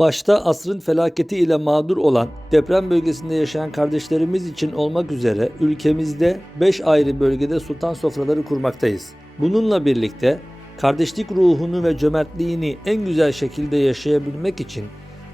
Başta asrın felaketi ile mağdur olan deprem bölgesinde yaşayan kardeşlerimiz için olmak üzere ülkemizde 5 ayrı bölgede sultan sofraları kurmaktayız. Bununla birlikte kardeşlik ruhunu ve cömertliğini en güzel şekilde yaşayabilmek için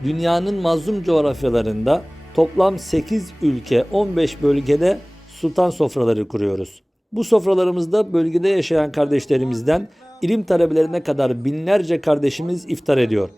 dünyanın mazlum coğrafyalarında toplam 8 ülke 15 bölgede sultan sofraları kuruyoruz. Bu sofralarımızda bölgede yaşayan kardeşlerimizden ilim talebelerine kadar binlerce kardeşimiz iftar ediyor.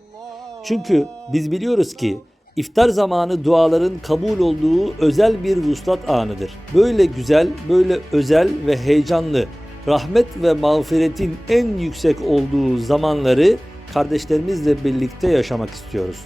Çünkü biz biliyoruz ki iftar zamanı duaların kabul olduğu özel bir vuslat anıdır. Böyle güzel, böyle özel ve heyecanlı, rahmet ve mağfiretin en yüksek olduğu zamanları kardeşlerimizle birlikte yaşamak istiyoruz.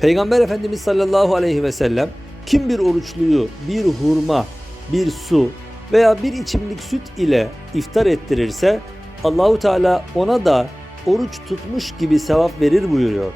Peygamber Efendimiz sallallahu aleyhi ve sellem kim bir oruçluyu bir hurma, bir su veya bir içimlik süt ile iftar ettirirse Allahu Teala ona da oruç tutmuş gibi sevap verir buyuruyor.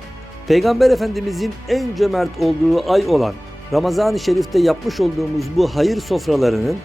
Peygamber Efendimizin en cömert olduğu ay olan Ramazan-ı Şerif'te yapmış olduğumuz bu hayır sofralarının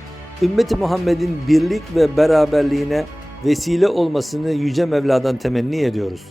ümmeti Muhammed'in birlik ve beraberliğine vesile olmasını Yüce Mevla'dan temenni ediyoruz.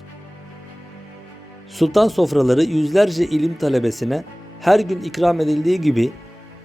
Sultan sofraları yüzlerce ilim talebesine her gün ikram edildiği gibi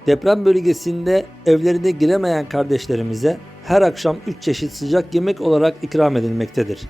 deprem bölgesinde evlerine giremeyen kardeşlerimize her akşam 3 çeşit sıcak yemek olarak ikram edilmektedir.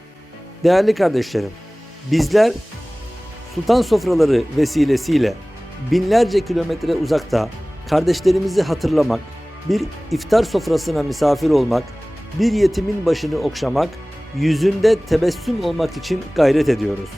Değerli kardeşlerim, bizler sultan sofraları vesilesiyle binlerce kilometre uzakta kardeşlerimizi hatırlamak, bir iftar sofrasına misafir olmak, bir yetimin başını okşamak, yüzünde tebessüm olmak için gayret ediyoruz.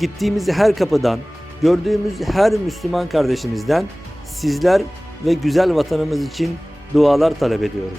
Gittiğimiz her kapıdan, gördüğümüz her Müslüman kardeşimizden sizler ve güzel vatanımız için dualar talep ediyoruz.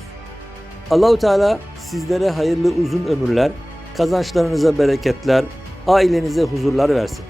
Allahu Teala sizlere hayırlı uzun ömürler, kazançlarınıza bereketler, ailenize huzurlar versin.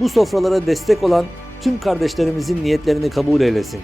Bu sofralara destek olan tüm kardeşlerimizin niyetlerini kabul eylesin.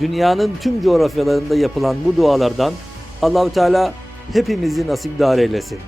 Dünyanın tüm coğrafyalarında yapılan bu dualardan Allahu Teala hepimizi nasipdar eylesin.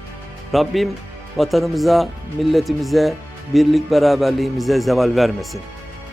Rabbim vatanımıza, milletimize, birlik beraberliğimize zeval vermesin.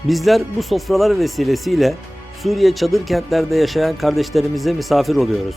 Bizler bu sofralar vesilesiyle Suriye çadır kentlerde yaşayan kardeşlerimize misafir oluyoruz.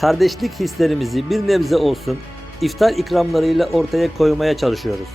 Kardeşlik hislerimizi bir nebze olsun iftar ikramlarıyla ortaya koymaya çalışıyoruz.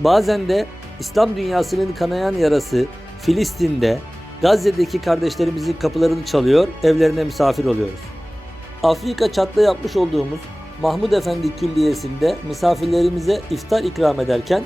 Bazen de İslam dünyasının kanayan yarası Filistin'de, Gazze'deki kardeşlerimizin kapılarını çalıyor, evlerine misafir oluyoruz. Afrika çatla yapmış olduğumuz Mahmud Efendi Külliyesi'nde misafirlerimize iftar ikram ederken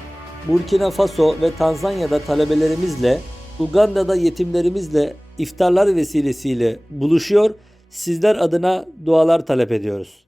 Burkina Faso ve Tanzanya'da talebelerimizle, Uganda'da yetimlerimizle iftarlar vesilesiyle buluşuyor. Sizler adına dualar talep ediyoruz.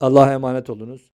Allah'a emanet olunuz.